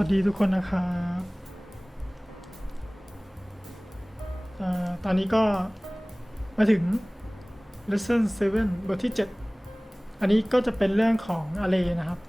วัสดีทุกคนนะครับอตอนนี้ก็มาถึง lesson 7 บทที่ 7 อันนี้ก็จะเป็นเรื่องของ array นะครับ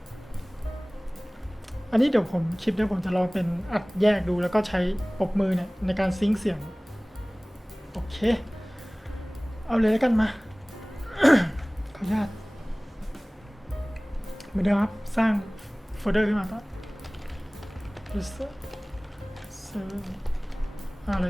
อันนี้เดี๋ยวผมคลิปเนี้ยผมจะลองเป็นอัดแยกดูแล้วก็ใช้ปรบมือเนี่ยในการซิงค์เสียง โอเค เอาเลยแล้วกันมา ขออนุญาตเหมือนเดิมครับ สร้างโฟลเดอร์ขึ้นมาก่อน User seven อะไร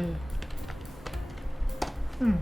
อืม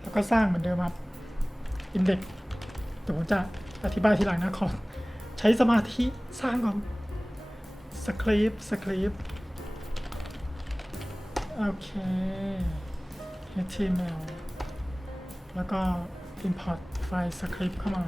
แล้วก็สร้างเหมือนเดิมครับ index เดี๋ยวผมจะอธิบายทีหลังนะขอใช้สมาธิสร้างก่อน script script โอเค html แล้วก็ import ไฟล์ script เข้ามา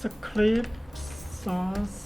script source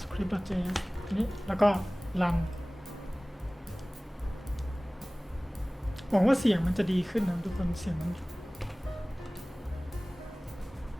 script.js อันนี้แล้วก็ run หวังว่าเสียงมันจะดีขึ้นนะทุกคนเสียงมัน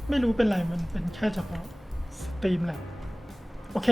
ไม่รู้เป็นไรมันเป็นแค่เฉพาะสตรีมแหละโอเค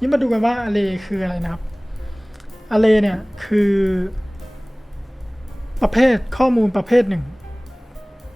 นี่มาดูกันว่า array คืออะไรนะครับ array เนี่ยคือ ประเภทข้อมูลประเภทหนึ่ง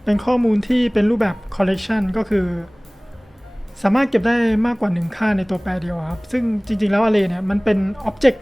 เป็นข้อมูลที่เป็นรูปแบบ collection ก็คือ สามารถเก็บได้มากกว่าหนึ่งค่าในตัวแปรเดียวครับ ซึ่งจริง ๆ แล้ว array เนี่ยมันเป็น object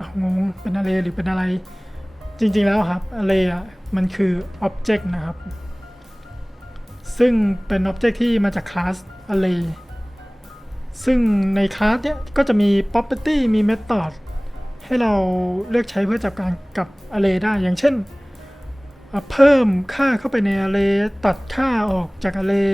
อ้าวงงเป็น array หรือเป็นอะไร จริง ๆ แล้วครับ array อะมันคือ object นะครับ ซึ่งเป็น object ที่มาจากคลาส array ซึ่งในคลาสเนี้ยก็จะมี property มี method ให้เราเลือกใช้เพื่อจัดการกับ array ได้อย่างเช่น เพิ่มค่าเข้าไปใน array ตัดค่าออกจาก array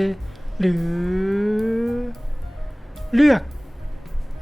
หรือเลือก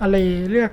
array เลือก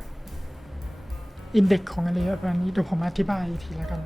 index ของ array ประมาณนี้เดี๋ยวผมอธิบายอีกทีแล้วกัน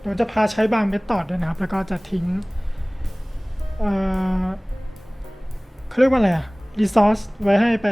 เดี๋ยวจะพาใช้บาง method ด้วยนะครับ แล้วก็จะทิ้งเขาเรียกว่าอะไรอะ resource ไว้ให้ไป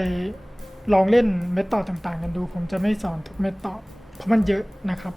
ลองเล่น method ต่างๆ กันดู ผมจะไม่สอนทุก method เพราะมันเยอะนะครับ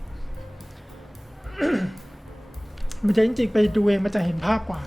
มันจะจริงๆไปดูเองมันจะเห็นภาพกว่า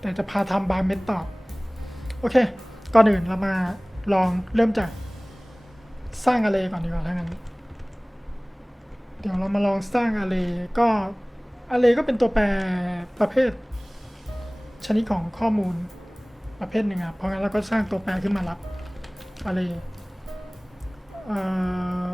แต่จะพาทำบาง method โอเค ก่อนอื่นเรามาลองเริ่มจากสร้าง array ก่อนดีกว่าถ้างั้น เดี๋ยวเรามาลองสร้าง array ก็ array ก็เป็นตัวแปรประเภท ชนิดของข้อมูลประเภทหนึ่งอะเพราะงั้นเราก็สร้างตัวแปรขึ้นมารับ array เอ่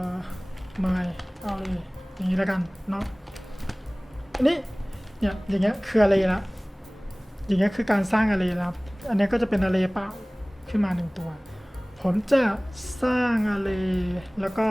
อ my array อย่างนี้แล้วกันเนาะอันนี้ เนี่ยอย่างเงี้ยคือ array ละอย่างเงี้ยคือการสร้าง array แล้วครับอันนี้ก็จะเป็น array เปล่าขึ้นมาหนึ่งตัว ผมจะสร้าง array แล้วก็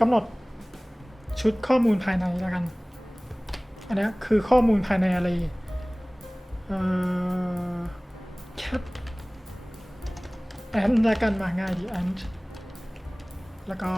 กำหนดชุดข้อมูลภายในแล้วกัน อันนี้คือข้อมูลภายใน array เอ่อ cat and แล้วกันมาง่ายดี and แล้วก็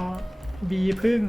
b พึ่ง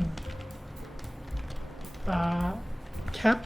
อ่า cat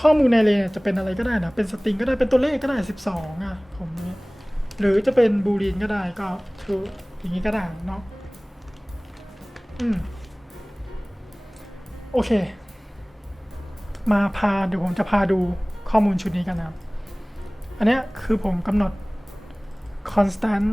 ข้อมูลใน array เนี่ยจะเป็นอะไรก็ได้นะ เป็นสตริงก็ได้เป็นตัวเลขก็ได้ 12 อะ ผมเนี่ยหรือจะเป็นบูลีนก็ได้ก็ true อย่างนี้ก็ได้เนาะอืมโอเค มาพาเดี๋ยวผมจะพาดูข้อมูลชุดนี้กันนะอันเนี้ยคือผมกำหนด constant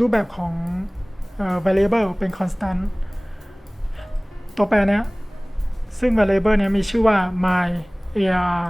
รูปแบบของ variable เป็น constant ตัวแปรเนี้ย ซึ่ง variable เนี้ยมีชื่อว่า my ar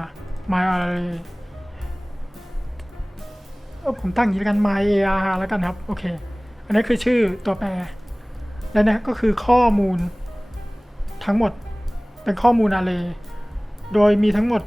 my array เออผมตั้งอย่างนี้แล้วกัน my ar แล้วกันครับ โอเค อันนี้คือชื่อตัวแปร และเนี่ยก็คือข้อมูลทั้งหมดเป็นข้อมูล array โดยมีทั้งหมด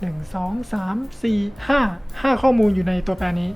1 2 3 4 5 5 ข้อมูลอยู่ในตัวแปรนี้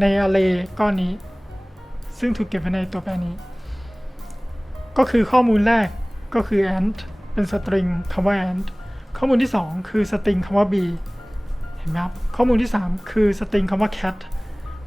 ใน array ก้อนนี้ ซึ่งถูกเก็บไว้ในตัวแปรนี้ ก็คือข้อมูลแรกก็คือ ant เป็นสตริงคำว่า ant ข้อมูลที่ 2 คือสตริงคำว่า b เห็นไหมครับ ข้อมูลที่ 3 คือสตริงคำว่า cat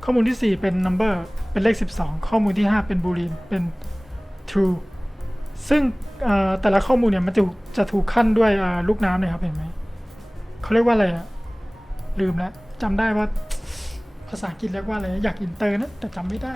ข้อมูลที่ 4 เป็น number เป็นเลข 12 ข้อมูลที่ 5 เป็น boolean เป็น true ซึ่งแต่ละข้อมูลเนี่ยมันจะจะถูกขั้นด้วยลูกน้ำเลยครับเห็นไหมเขาเรียกว่าอะไรอะลืมแล้วจำได้ว่าภาษาอังกฤษเรียกว่าอะไรอยากอินเตอร์นะแต่จำไม่ได้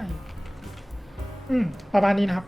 อืมประมาณนี้นะครับ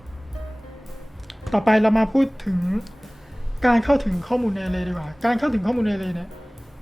ต่อไปเรามาพูดถึง การเข้าถึงข้อมูลใน array ดีกว่า การเข้าถึงข้อมูลใน array เนี่ย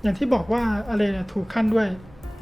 อย่างที่บอกว่า array เนี่ยถูกขั้นด้วย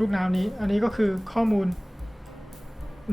ลูกน้ำนี้ อันนี้ก็คือข้อมูล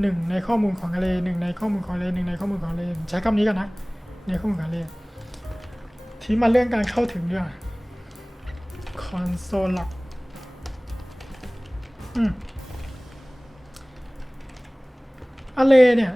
หนึ่งในข้อมูลของ array หนึ่งในข้อมูลของ array หนึ่งในข้อมูลของ array ใช้คำนี้กันนะ ในข้อมูลของ array ทีนี้มาเรื่องการเข้าถึงดีกว่า console log อืม array เนี่ย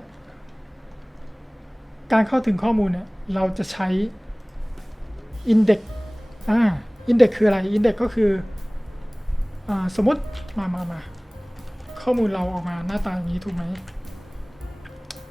การเข้าถึงข้อมูลเนี่ย เราจะใช้ index อ่า index คืออะไร index ก็คืออ่าสมมติมามามาข้อมูลเราออกมาหน้าตาอย่างนี้ถูกไหม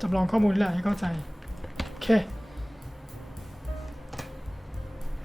จำลองข้อมูลนี่แหละให้เข้าใจ โอเค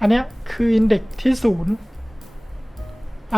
อันเนี้ยคือ index ที่ศูนย์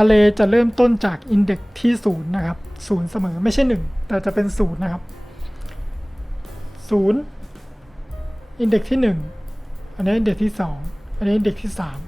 array จะเริ่มต้นจาก index ที่ศูนย์นะครับศูนย์เสมอไม่ใช่หนึ่งแต่จะเป็นศูนย์นะครับศูนย์ index ที่หนึ่งอันนี้ index ที่ส อันนี้ index ที่สาม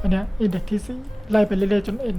อันนี้ย index ที่สี่ไล่ไปเรื่อยๆจน n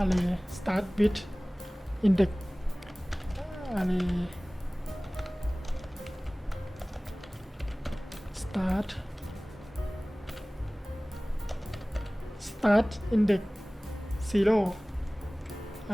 array start with index array start start index zero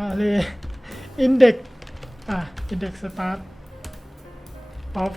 array index อะ index start of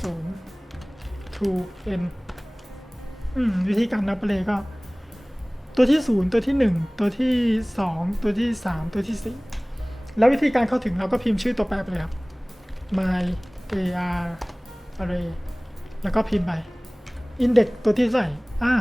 0 to n อืม วิธีการนับเลยก็ ตัวที่0ตัวที่1ตัวที่2ตัวที่3ตัวที่4แล้ววิธีการเข้าถึงเราก็พิมพ์ชื่อตัวแปรไปเลยครับ my ar array แล้วก็พิมพ์ไป index ตัวที่ใส่อ่า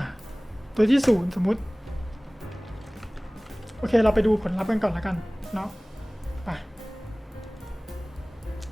ตัวที่0สมมุติ โอเค เราไปดูผลลัพธ์กันก่อนแล้วกันเนาะไป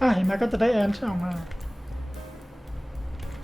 อ่าเห็นไหมก็จะได้แอนที่ออกมา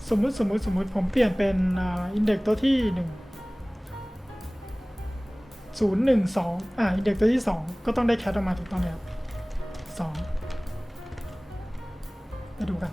สมมุติสมมุติสมมุติผมเปลี่ยนเป็นอินเด็กตัวที่หนึ่งศูนย์หนึ่งสองอ่าอินเด็กตัวที่สองก็ต้องได้แคทออกมาถูกต้องไหมครับสองไปดูกัน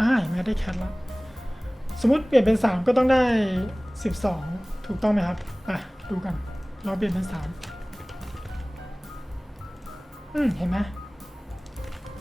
อ่าเห็นไหมได้แคทแล้วสมมติเปลี่ยนเป็นสามก็ต้องได้สิบสองถูกต้องไหมครับอะดูกัน เราเปลี่ยนเป็นสามอืมเห็นไหม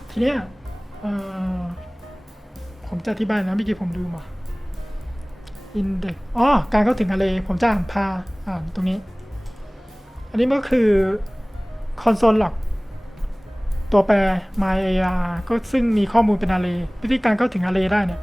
ทีเนี้ยเอ่อ ผมจะอธิบายนะเมื่อกี้ผมดูมา index อ๋อ การเข้าถึง array ผมจะอ่านพา อ่านตรงนี้ อันนี้ก็คือ console log ตัวแปร myar ก็ซึ่งมีข้อมูลเป็น array วิธีการเข้าถึง array ได้เนี่ย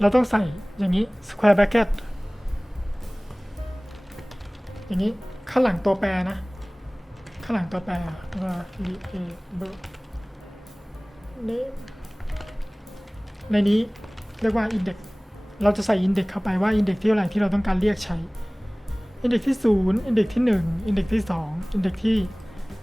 เราต้องใส่อย่างนี้ square bracket อย่างนี้ ข้างหลังตัวแปรนะ ข้างหลังตัวแปรว่า label name ในนี้เรียกว่า index เราจะใส่ index เข้าไปว่า index ที่เท่าไหร่ที่เราต้องการเรียกใช้ index ที่ 0 index ที่ 1 index ที่ 2 index ที่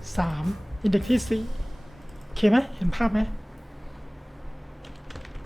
3 index ที่ 4 โอเคไหมเห็นภาพไหม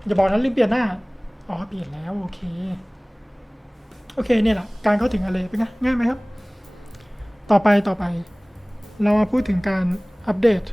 อย่าบอกนะลืมเปลี่ยนหน้า อ๋อ เปลี่ยนแล้ว โอเค โอเคเนี่ยแหละการเข้าถึง array เป็นไงง่ายไหมครับ ต่อไปต่อไป เรามาพูดถึงการอัปเดต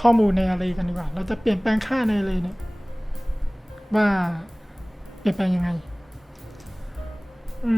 ข้อมูลใน array กันดีกว่า เราจะเปลี่ยนแปลงค่าใน array เนี่ย ว่าเปลี่ยนแปลงยังไง อื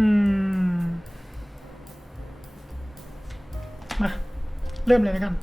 ม มา เริ่มเลยแล้วกัน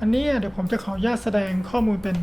อันนี้เดี๋ยวผมจะขออนุญาตแสดงข้อมูลเป็น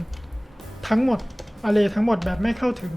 ทั้งหมด array ทั้งหมดแบบไม่เข้าถึง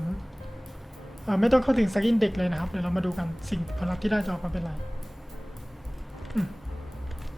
ไม่ต้องเข้าถึงสักอินเด็กเลยนะครับ เดี๋ยวเรามาดูกันสิ่งผลลัพธ์ที่ได้จะออกมาเป็นไร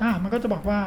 อ่ามันก็จะบอกว่า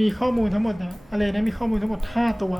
มีข้อมูลทั้งหมดเนี่ย array เนี้มีข้อมูลทั้งหมด 5 ตัว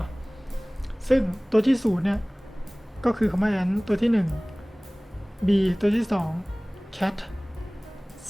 ซึ่งตัวที่ศูนย์เนี่ย ก็คือคำว่า n ตัวที่1 b ตัวที่2 cat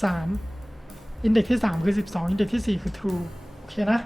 3 index ที่3คือ12 index ที่4คือ true โอเคนะ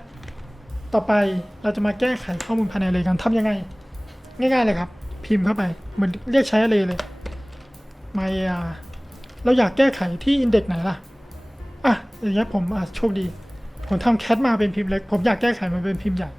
ต่อไปเราจะมาแก้ไขข้อมูลภายในเลยกันทำยังไง ง่ายๆเลยครับ พิมพ์เข้าไป เหมือนเรียกใช้ array เลย my เราอยากแก้ไขที่ index ไหนล่ะ อะ อย่างเงี้ยผมอะโชคดี ผมทำ cat มาเป็นพิมพ์เล็ก ผมอยากแก้ไขมันเป็นพิมพ์ใหญ่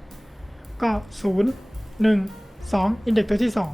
ก็0 หนึ่งสองอินเด็กตัวที่สอง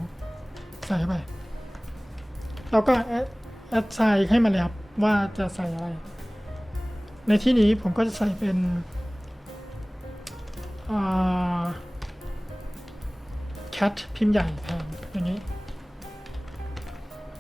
ใส่เข้าไปเราก็แอดแอดไซน์ให้มันเลยครับว่าจะใส่อะไร ในที่นี้ผมก็จะใส่เป็นแคทพิมพ์ใหญ่แทนอย่างนี้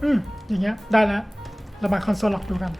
อืมอย่างเงี้ย ได้แล้ว เรามาคอนโซลล็อกดูกัน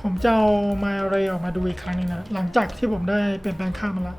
ผมจะเอา my array ออกมาดูอีกครั้งหนึงนะ หลังจากที่ผมได้เปลี่ยนแปลงค่ามันแล้ว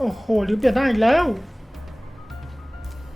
โอ้โหลืมเปลี่ยนหน้าอีกแล้ว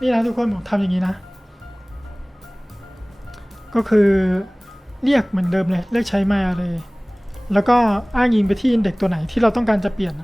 นี่นะทุกคนผมทำอย่างนี้นะ ก็คือเรียกเหมือนเดิมเลย เรียกใช้มาเลย แล้วก็อ้างอิงไปที่อินเด็กตัวไหนที่เราต้องการจะเปลี่ยน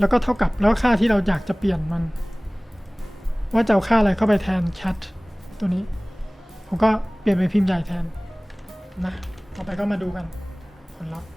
แล้วก็เท่ากับแล้วค่าที่เราอยากจะเปลี่ยนมัน ว่าจะเอาค่าอะไรเข้าไปแทน cat ตัวนี้ ผมก็เปลี่ยนเป็นพิมพ์ใหญ่แทนนะ ต่อไปก็มาดูกันผลลัพธ์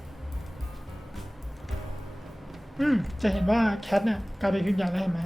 อืมจะเห็นว่า cat เนี่ยกลายเป็นพิมพ์ใหญ่แล้วเห็นไหม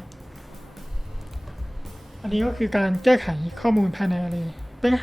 อันนี้ก็คือการแก้ไขข้อมูลภายในเลยเป็นไง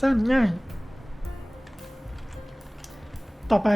สั้นง่าย ต่อไป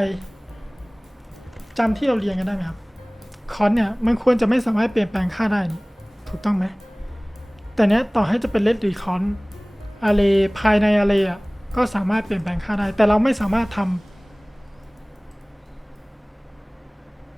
จำที่เราเรียนกันได้ไหมครับคอนเนี่ยมันควรจะไม่สามารถเปลี่ยนแปลงค่าได้นี่ถูกต้องไหม แต่เนี้ยต่อให้จะเป็นเลดหรือคอนอาเรภายในอาเรอะก็สามารถเปลี่ยนแปลงค่าได้ แต่เราไม่สามารถทำ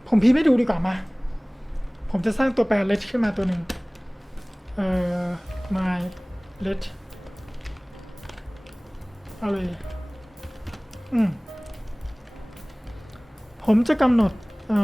ผมพิมพ์ให้ดูดีกว่ามา ผมจะสร้างตัวแปร let ขึ้นมาตัวหนึ่งเอ่อ my let เอาเลยอืม ผมจะกำหนด เอ่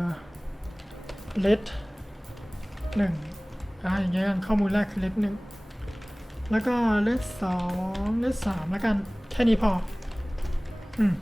อ let หนึ่งอ่าอย่างเงี้ยกันข้อมูลแรกคือ let หนึ่งแล้วก็ let สอง let สามแล้วกัน แค่นี้พอ อืม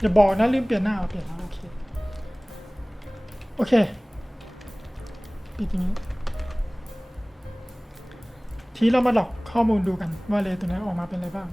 อย่าบอกนะลืมเปลี่ยนหน้าเอาเปลี่ยนแล้วโอเค โอเคปิดอย่างนี้ ทีเรามาหลอกข้อมูลดูกันว่าเลตัวนี้ออกมาเป็นอะไรบ้าง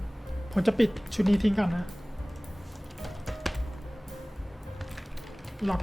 ผมจะปิดชุดนี้ทิ้งก่อนนะหลอก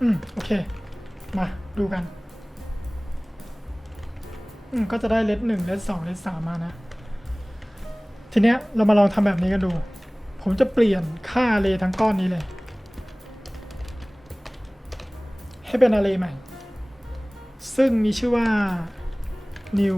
อืมโอเค มาดูกัน อืมก็จะได้เลสหนึ่งเลสสองเลสสามมานะ ทีเนี้ยเรามาลองทำแบบนี้กันดู ผมจะเปลี่ยนค่าเลทั้งก้อนนี้เลย ให้เป็นอาเรใหม่ ซึ่งมีชื่อว่า new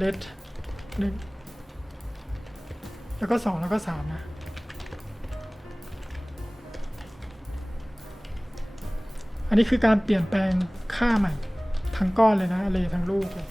let หนึ่งแล้วก็สองแล้วก็สามนะอันนี้คือการเปลี่ยนแปลงค่าใหม่ทั้งก้อนเลยนะอาเรทั้งลูกเลย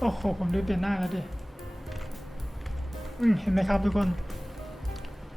โอ้โห ผมลืมเปลี่ยนหน้าแล้วดิ อืม เห็นไหมครับทุกคน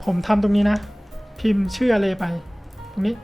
ผมทำตรงนี้นะ พิมพ์ชื่ออาเรไป ตรงนี้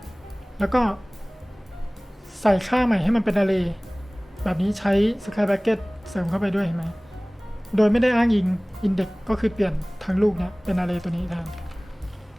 แล้วก็ ใส่ค่าใหม่ให้มันเป็น array แบบนี้ใช้ square bracket เสริมเข้าไปด้วยเห็นไหม โดยไม่ได้อ้างอิง index ก็คือเปลี่ยนทั้งลูกเนี้ยเป็น array ตัวนี้แทน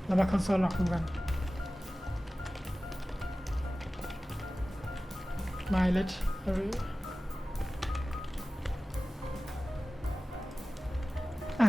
เรามา console log ดูกัน my let array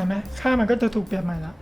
ไหมค่ามันก็จะถูกเปลี่ยนใหม่ล้ว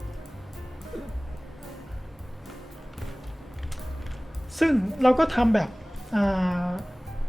ซึ่งเราก็ทำแบบ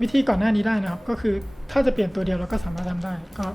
วิธีก่อนหน้านี้ได้นะครับ ก็คือถ้าจะเปลี่ยนตัวเดียวเราก็สามารถทำได้ก็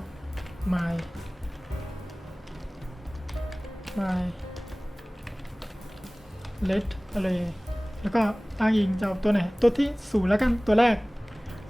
my my let array แล้วก็อ้างอิงจะเอาตัวไหน ตัวที่ศูนย์แล้วกันตัวแรก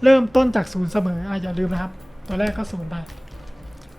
เริ่มต้นจากศูนย์เสมอออย่าลืมนะครับ ตัวแรกก็ศูนย์ไป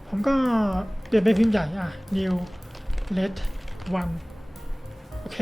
ผมก็เปลี่ยนเป็นพิมพ์ใหญ่อะ new let one โอเค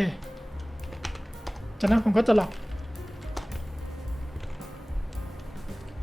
จากนั้นผมก็จะหลอก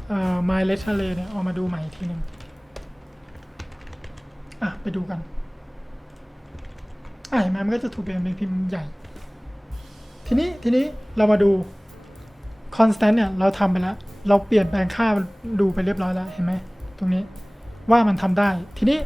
เอ่อ my let array เนี่ยเอามาดูใหม่อีกทีหนึ่งอะ ไปดูกัน อะเห็นไหมมันก็จะถูกเปลี่ยนเป็นพิมพ์ใหญ่ ทีนี้ ทีนี้เรามาดู constant เนี่ย เราทำไปแล้ว เราเปลี่ยนแปลงค่าดูไปเรียบร้อยแล้ว เห็นไหม ตรงนี้ ว่ามันทำได้ ทีนี้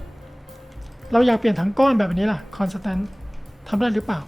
เราอยากเปลี่ยนทั้งก้อนแบบนี้ล่ะ constant ทำได้หรือเปล่า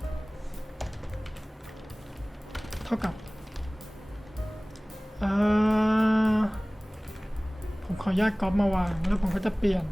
เท่ากับผมขออนุญาตก๊อปมาวาง แล้วผมก็จะเปลี่ยน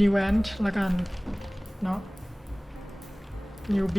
new ant ละกัน เนาะ new b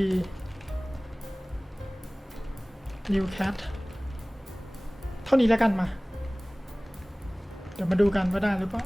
new cat เท่านี้แล้วกันมา เดี๋ยวมาดูกันว่าได้หรือเปล่า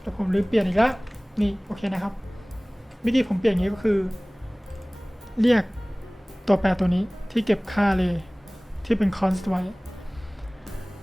แต่ผมลืมเปลี่ยนอีกแล้วนี่โอเคนะครับวิธีผมเปลี่ยนอย่างนี้ก็คือ เรียกตัวแปรตัวนี้ที่เก็บค่าเลยที่เป็น const ไว้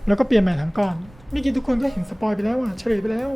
แล้วก็เปลี่ยนใหม่ทั้งก้อนเมื่อกี้ทุกคนก็เห็นสปอยไปแล้วอะเฉลยไปแล้ว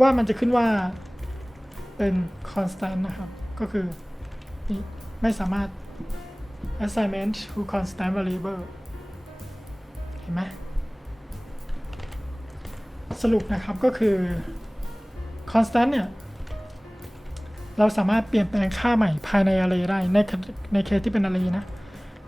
ว่ามันจะขึ้นว่าเป็น constant นะครับ ก็คือนี่ไม่สามารถ assignment to constant variable เห็นไหม สรุปนะครับก็คือ constant เนี่ย เราสามารถเปลี่ยนแปลงค่าใหม่ภายใน array ได้ในในเคสที่เป็น array นะ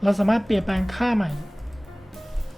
เราสามารถเปลี่ยนแปลงค่าใหม่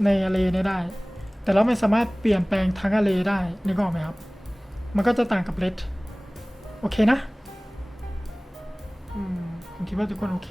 ใน array นี้ได้ แต่เราไม่สามารถเปลี่ยนแปลงทั้ง array ได้นึกออกไหมครับ มันก็จะต่างกับ let โอเคนะอืมผมคิดว่าทุกคนโอเค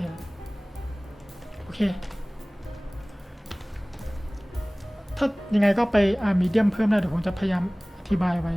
โอเค ถ้ายังไงก็ไปอ่ามีเดียมเพิ่มได้เดี๋ยวผมจะพยายามอธิบายไว้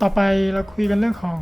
ต่อไปเราคุยกันเรื่องของ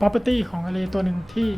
property ของ array ตัวหนึ่งที่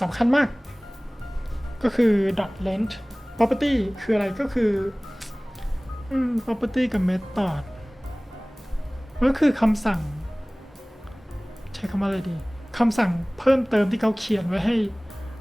สำคัญมาก ก็คือ dot length property คืออะไรก็คืออืม property กับ method ก็คือคำสั่ง ใช้คำว่าอะไรดีคำสั่งเพิ่มเติมที่เขาเขียนไว้ให้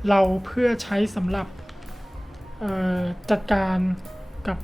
เราเพื่อใช้สำหรับจัดการกับ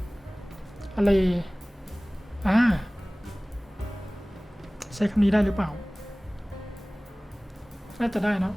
array อ่าใช้คำนี้ได้หรือเปล่า น่าจะได้เนะ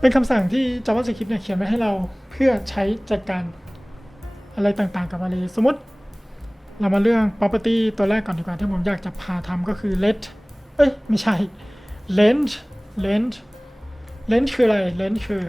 เป็นคำสั่งที่ JavaScript เนี่ยเขียนไว้ให้เราเพื่อใช้จัดการอะไรต่างๆ กับ array สมมติ เรามาเรื่อง property ตัวแรกก่อนดีกว่าที่ผมอยากจะพาทำก็คือ let เอ้ย ไม่ใช่ length length length คืออะไร length คือ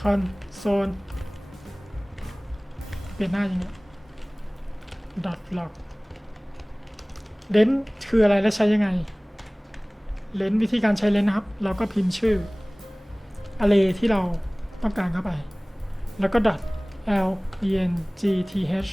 console เปลี่ยนหน้าอย่างนี้ dot log เลนคืออะไรและใช้ยังไง เลนวิธีการใช้เลนนะครับ เราก็พิมพ์ชื่อ array ที่เราต้องการเข้าไป แล้วก็ dot l e n g t h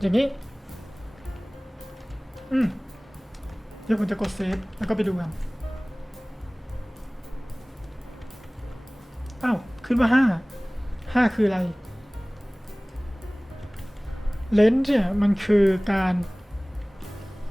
อย่างนี้ อืมเดี๋ยวผมจะกดเซฟแล้วก็ไปดูกันอ้าว ขึ้นมาห้าห้าคืออะไร เลนส์เนี่ยมันคือการ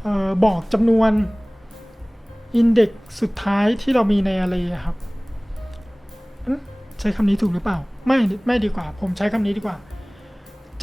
ออบอกจำนวนอินเด็กสุดท้ายที่เรามีใน array อะครับ ใช้คำนี้ถูกหรือเปล่า ไม่ไม่ดีกว่า ผมใช้คำนี้ดีกว่า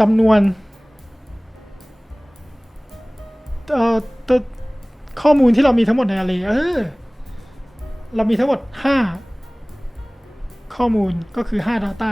จำนวนเอ่อข้อมูลที่เรามีทั้งหมดใน array เออเรามีทั้งหมด 5 ข้อมูลก็คือ 5 data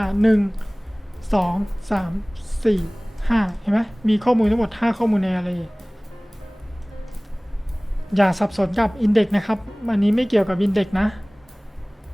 1 2 3 4 5เห็นไหมมีข้อมูลทั้งหมด 5 ข้อมูลใน array อย่าสับสนกับ index นะครับ อันนี้ไม่เกี่ยวกับ index นะ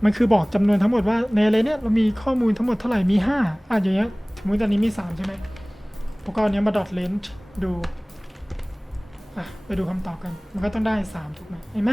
มันคือบอกจำนวนทั้งหมดว่าในอะไรเนี่ยเรามีข้อมูลทั้งหมดเท่าไหร่ มี 5อะอย่างเงี้ยถึงมุติตอนนี้มี 3 ใช่ไหมผมก็เอาเนี้ยมา dot length ดูอะไปดูคำตอบกัน มันก็ต้องได้ 3 ถูกไหมเห็นไหม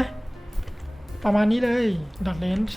ประมาณนี้เลย dot length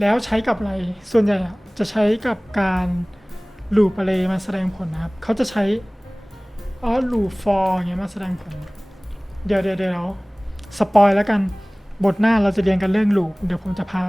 แล้วใช้กับอะไร ส่วนใหญ่จะใช้กับการ loop array มาแสดงผลนะครับ เขาจะใช้อ๋อ loop for อย่างเงี้ยมาแสดงผล เดี๋ยวเดี๋ยวเดี๋ยวสปอยแล้วกัน บทหน้าเราจะเรียนกันเรื่องลูปเดี๋ยวผมจะพา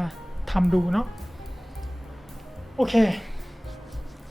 ทำดูเนาะ โอเค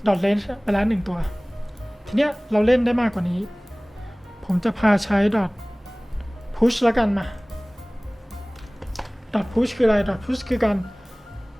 ดอทเลนไปแล้วหนึ่งตัว ทีเนี้ยเราเล่นได้มากกว่านี้ ผมจะพาใช้ดอทพุชแล้วกันมาดอทพุชคืออะไรดอทพุชคือการ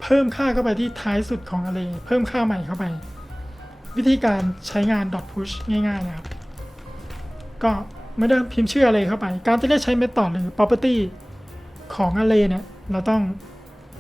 เพิ่มค่าเข้าไปที่ท้ายสุดของ array เพิ่มค่าใหม่เข้าไป วิธีการใช้งาน dot push ง่ายๆนะครับ ก็ไม่ได้พิมพ์ชื่อ array เข้าไป การจะได้ใช้ method หรือ property ของ array เนี่ย เราต้อง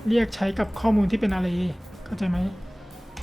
เรียกใช้กับข้อมูลที่เป็น array เข้าใจไหม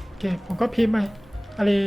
โอเค ผมก็พิมพ์ไป array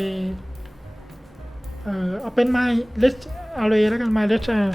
เอ่อเอาเป็น my let array แล้วกัน my let เอ่อ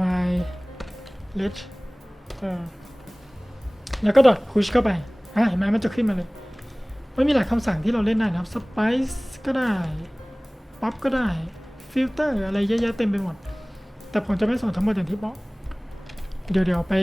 my let เอ่อแล้วก็ dot push เข้าไปอะเห็นไหมมันจะขึ้นมาเลย มันมีหลายคำสั่งที่เราเล่นได้นะครับ spice ก็ได้ป๊อปก็ได้ฟิลเตอร์อะไรเยอะแยะเต็มไปหมด แต่ผมจะไม่สอนทั้งหมดอย่างที่บอก เดี๋ยวเดี๋ยวไป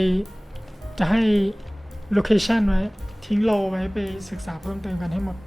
จะให้ location ไว้ ทิ้งโลไว้ไปศึกษาเพิ่มเติมกันให้หมด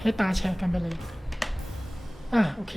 ให้ตาแชร์กันไปเลย อะโอเค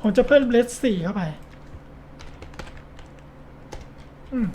ผมจะเพิ่มเลสสี่เข้าไป อืม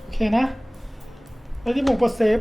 โอเคนะ แล้วที่ผมกดเซฟ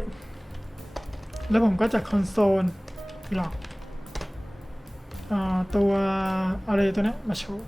แล้วผมก็จะคอนโซลหลอกตัวอะไรตัวนี้มาโชว์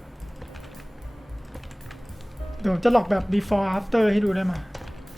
เดี๋ยวผมจะหลอกแบบ before after ให้ดูได้มา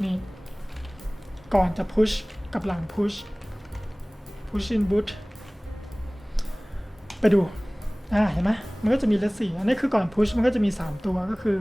นี่ ก่อนจะ push กับหลัง push push in boot ไปดู อ่า เห็นไหมมันก็จะมีเลสสี่อันนี้คือก่อน push มันก็จะมี 3 ตัวก็คือ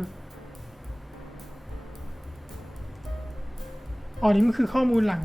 อ๋อนี่มันคือข้อมูลหลัง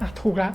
อะ ถูกแล้ว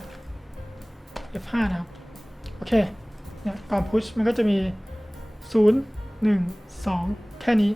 F5 นะครับ โอเค เนี่ยก่อนพุชมันก็จะมีศูนย์หนึ่งสองแค่นี้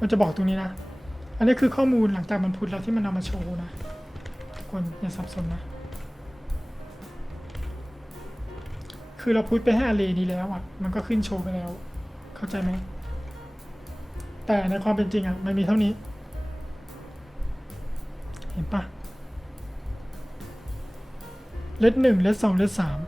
มันจะบอกตรงนี้นะ อันนี้คือข้อมูลหลังจากมันพุชแล้วที่มันเอามาโชว์นะทุกคนอย่าสับสนนะ คือเราพุชไปให้อารีนี้แล้วอะ มันก็ขึ้นโชว์ไปแล้ว เข้าใจไหม แต่ในความเป็นจริงอะ มันมีเท่านี้ เห็นปะเลสหนึ่งเลสสองเลสสาม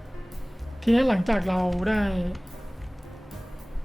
ทีนี้หลังจากเราได้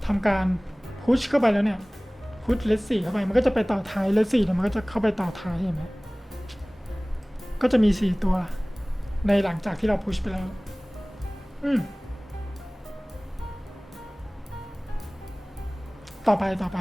ทำการพุชเข้าไปแล้วเนี่ยพุชเลสสี่เข้าไปมันก็จะไปต่อท้ายเลสสี่เนี่ยมันก็จะเข้าไปต่อท้ายเห็นไหมก็จะมีสี่ตัว ในหลังจากที่เราพุชไปแล้ว อืม ต่อไปต่อไป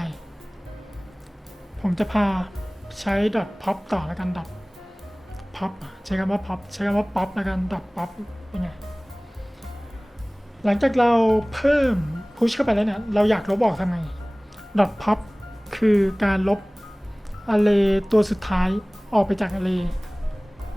ผมจะพาใช้ dot pop ต่อแล้วกัน dot pop ใช้คำว่า pop ใช้คำว่า pop แล้วกัน dot pop เป็นไงหลังจากเราเพิ่ม push เข้าไปแล้วเนี่ย เราอยากลบออกทำไง dot pop คือการลบ array ตัวสุดท้ายออกไปจาก array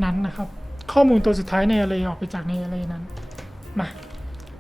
นั้นนะครับ ข้อมูลตัวสุดท้ายใน array ออกไปจากใน array นั้น มา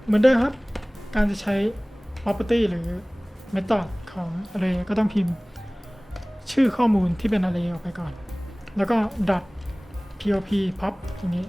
เหมือนเดิมครับ การจะใช้ property หรือ method ของ array ก็ต้องพิมพ์ชื่อข้อมูลที่เป็น array ออกไปก่อน แล้วก็ dot pop pop อย่างนี้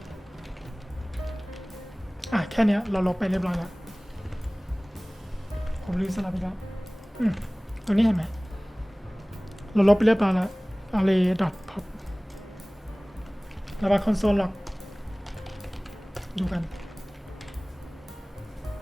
อะ แค่เนี้ยเราลบไปเรียบร้อยแล้ว ผมลืมสลับอีกแล้ว อืมตรงนี้เห็นไหม เราลบไปเรียบร้อยแล้ว array dot pop ระบาคอนโซลล็อกดูกัน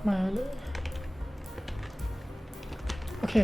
มาเลย โอเค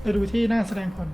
ไปดูที่หน้าแสดงผล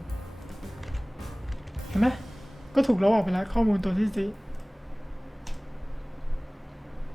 เห็นไหมก็ถูกลบออกไปแล้ว ข้อมูลตัวที่สี่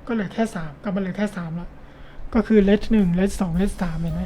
ก็เหลือแค่สามกลับมาเหลือแค่สามล้วก็คือ let หนึ่ง let สอง let สามเห็นไหม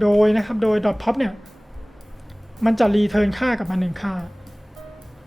โดยนะครับโดย dot pop เนี่ย มันจะรีเทิร์นค่ากลับมาหนึ่งค่า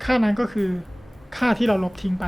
ค่านั้นก็คือค่าที่เราลบทิ้งไป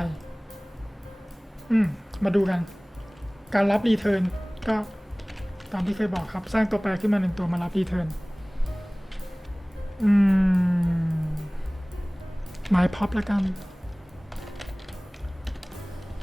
อืม มาดูกัน การรับรีเทิร์นก็ ตามที่เคยบอกครับ สร้างตัวแปรขึ้นมาหนึ่งตัวมารับรีเทิร์นอืมหมายพับแล้วกัน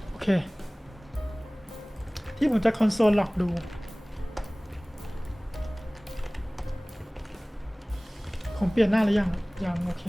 โอเค ที่ผมจะคอนโซลล็อกดู ผมเปลี่ยนหน้าหรือยัง ยังโอเค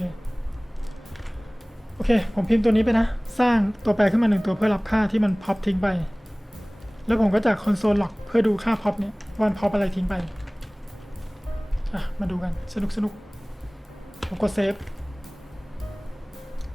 โอเค ผมพิมพ์ตัวนี้ไปนะ สร้างตัวแปรขึ้นมาหนึ่งตัวเพื่อรับค่าที่มันพับทิ้งไป แล้วผมก็จะคอนโซลล็อกเพื่อดูค่าพับเนี่ย ว่ามันพับอะไรทิ้งไป อะ มาดูกัน สนุกสนุกผมก็เซฟ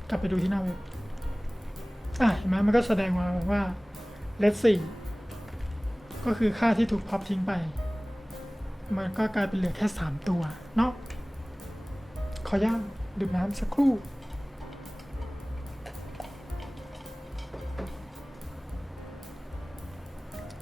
กลับไปดูที่หน้าเว็บ อะ เห็นไหมมันก็แสดงมาว่าเลสสี่ก็คือค่าที่ถูกพับทิ้งไป มันก็กลายเป็นเหลือแค่สามตัว เนาะขอย่างดื่มน้ำสักครู่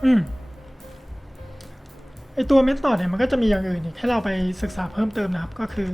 อืม ตัวเมธอดเนี่ยมันก็จะมีอย่างอื่นอีกให้เราไปศึกษาเพิ่มเติมนะครับก็คือ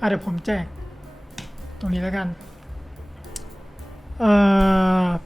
อะเดี๋ยวผมแจก ตรงนี้แล้วกัน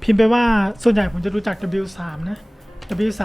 พิมพ์ไปว่าส่วนใหญ่ผมจะรู้จัก W3 นะ W3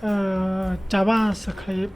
เอ่อ JavaScript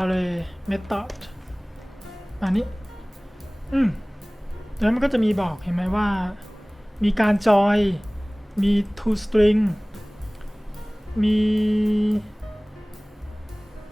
Array Method อันนี้ อืม แล้วมันก็จะมีบอกเห็นไหมว่า มีการจอย มี to string มี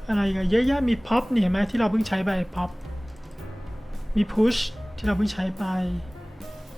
อะไรกันเยอะแยะมี pop นี่เห็นไหมที่เราเพิ่งใช้ไป pop มี push ที่เราเพิ่งใช้ไป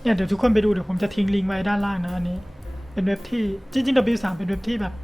เนี่ยเดี๋ยวทุกคนไปดูเดี๋ยวผมจะทิ้งลิงก์ไว้ด้านล่างนะอันนี้ เป็นเว็บที่จริงๆ W3 เป็นเว็บที่แบบ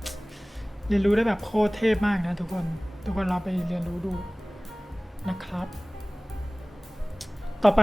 เรียนรู้ได้แบบโคตรเทพมากนะทุกคนทุกคนเราไปเรียนรู้ดูนะครับ ต่อไป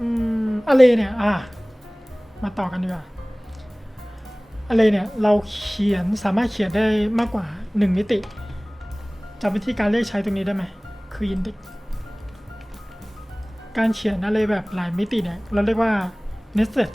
อืมอะไรเนี่ย อะมาต่อกันดีกว่า อะไรเนี่ยเราเขียนสามารถเขียนได้มากกว่า 1 มิติจำวิธีการเรียกใช้ตรงนี้ได้ไหมคือ index การเขียนอะไรแบบหลายมิติเนี่ยเราเรียกว่า nested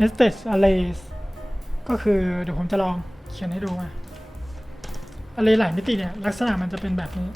nested arrays ก็คือเดี๋ยวผมจะลองเขียนให้ดูมา array หลายมิติเนี่ยลักษณะมันจะเป็นแบบนี้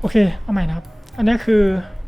โอเค เอาใหม่นะครับ อันนี้คือ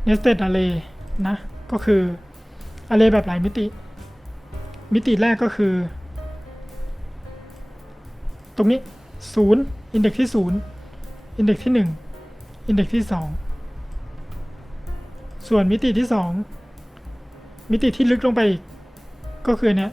nested array นะ ก็คือ array แบบหลายมิติ มิติแรกก็คือ ตรงนี้0 index ที่0 index ที่1 index ที่2ส่วนมิติที่2มิติที่ลึกลงไปอีกก็คือเนี้ย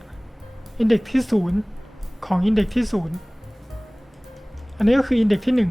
อินเด็กที่ศูนย์ของอินเด็กที่ศูนย์อันนี้ก็คืออินเด็กที่หนึ่ง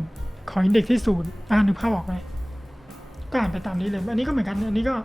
ของอินเด็กที่ศูนย์อ่านนึกภาพออกไหมก็อ่านไปตามนี้เลย อันนี้ก็เหมือนกัน อันนี้ก็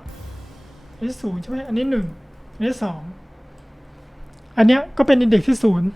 อันนี้ศูนย์ใช่ไหมอันนี้หนึ่งอันนี้สอง อันเนี้ยก็เป็นอินเด็กที่ศูนย์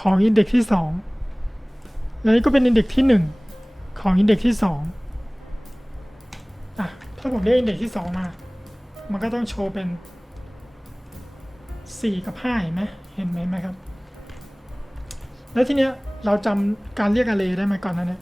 ของอินเด็กที่สองแล้วนี้ก็เป็นอินเด็กที่หนึ่งของอินเด็กที่สองอะถ้าผมเรียกอินเด็กที่สองมา มันก็ต้องโชว์เป็นสี่กับห้าเห็นไหมเห็นไหมไหมครับ แล้วทีเนี้ยเราจำการเรียก array ได้ไหมก่อนนั้นเนี่ย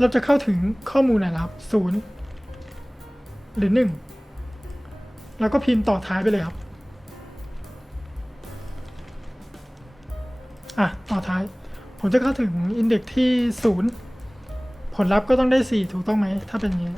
เราจะเข้าถึงข้อมูลไหนครับศูนย์หรือหนึ่งแล้วก็พิมพ์ต่อท้ายไปเลยครับ อะ ต่อท้าย ผมจะเข้าถึงอินเด็กที่ศูนย์ผลลัพธ์ก็ต้องได้สี่ถูกต้องไหม ถ้าเป็นอย่างนี้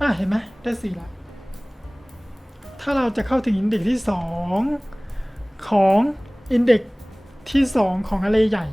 อะ เห็นไหม ได้สี่ละถ้าเราจะเข้าถึงอินเด็กที่สองของอินเด็กที่สองของอะไรใหญ่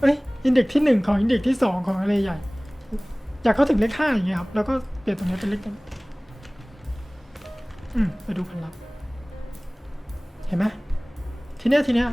เอ้ย อินเด็กที่หนึ่งของอินเด็กที่สองของอะไรใหญ่ อยากเข้าถึงเลขห้าอย่างเงี้ยครับ แล้วก็เปลี่ยนตรงนี้เป็นเลขหนึ่งอืม ไปดูผลลัพธ์ เห็นไหม ทีเนี้ยทีเนี้ย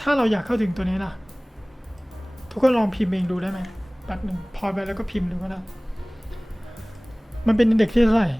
ถ้าเราอยากเข้าถึงตัวนี้ล่ะ ทุกคนลองพิมพ์เองดูได้ไหมแป๊บหนึ่งพอไปแล้วก็พิมพ์ดูก็ได้มันเป็นอินเด็กที่เท่าไหร่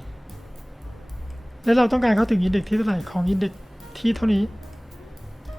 แล้วเราต้องการเข้าถึงอินเด็กที่เท่าไหร่ของอินเด็กที่เท่านี้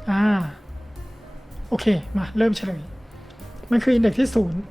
อ่า โอเค มา เริ่มเฉลย มันคืออินเด็กที่ศูนย์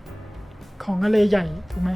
ของอ r เ a y ใหญ่ ถูกไหม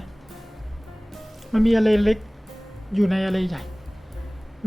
มันมีอ r เ a y เล็กอยู่ในอ r เ a y ใหญ่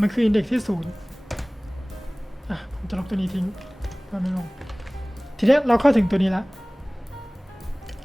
มันคืออินเด็กที่ศูนย์ อะผมจะลบตัวนี้ทิ้งเพื่อไม่ลง ทีนี้เราเข้าถึงตัวนี้แล้ว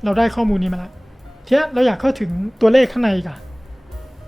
เราได้ข้อมูลนี้มาแล้วทีนี้เราอยากเข้าถึงตัวเลขข้างในกับ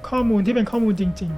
ข้อมูลที่เป็นข้อมูลจริง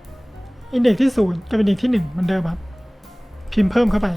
ๆ อินเด็กที่ศูนย์กับอินเด็กที่หนึ่งเหมันเดิมครับ พิมพ์เพิ่มเข้าไป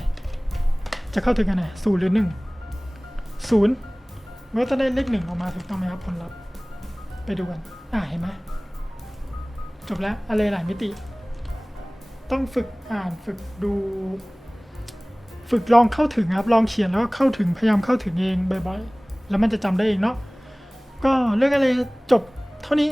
จะเข้าถึงอันไหนศูนย์หรือหนึ่งศูนย์มันก็จะได้เลขหนึ่งออกมาถูกต้องไหมครับผลลัพธ์ไปดูกัน อ่าเห็นไหมจบแล้วอะไรหลายมิติ ต้องฝึกอ่านฝึกดู ฝึกลองเข้าถึงครับลองเขียนแล้วก็เข้าถึงพยายามเข้าถึงเองบ่อยๆแล้วมันจะจำได้เองเนาะก็เรื่องอะไรจบเท่านี้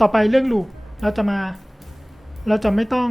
ต่อไปเรื่องลูกเราจะมา เราจะไม่ต้อง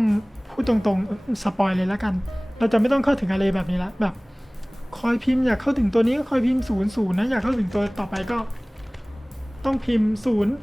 พูดตรงๆสปอยเลยแล้วกัน เราจะไม่ต้องเข้าถึงอะไรแบบนี้ละแบบคอยพิมพ์อยากเข้าถึงตัวนี้ก็คอยพิมพ์ศูนย์ศูนย์นะอยากเข้าถึงตัวต่อไปก็ ต้องพิมพ์ศูนย์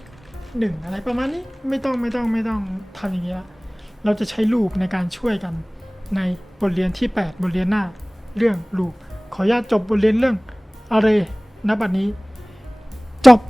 หนึ่งอะไรประมาณนี้ไม่ต้องไม่ต้องไม่ต้องทำอย่างเงี้ย เราจะใช้ลูปในการช่วยกัน ในบทเรียนที่ 8 บทเรียนหน้า เรื่องลูป ขออนุญาตจบบทเรียนเรื่องอะไรนณบัดนี้ จบ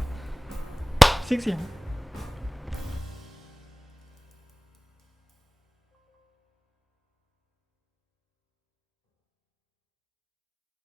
ซิกเสียง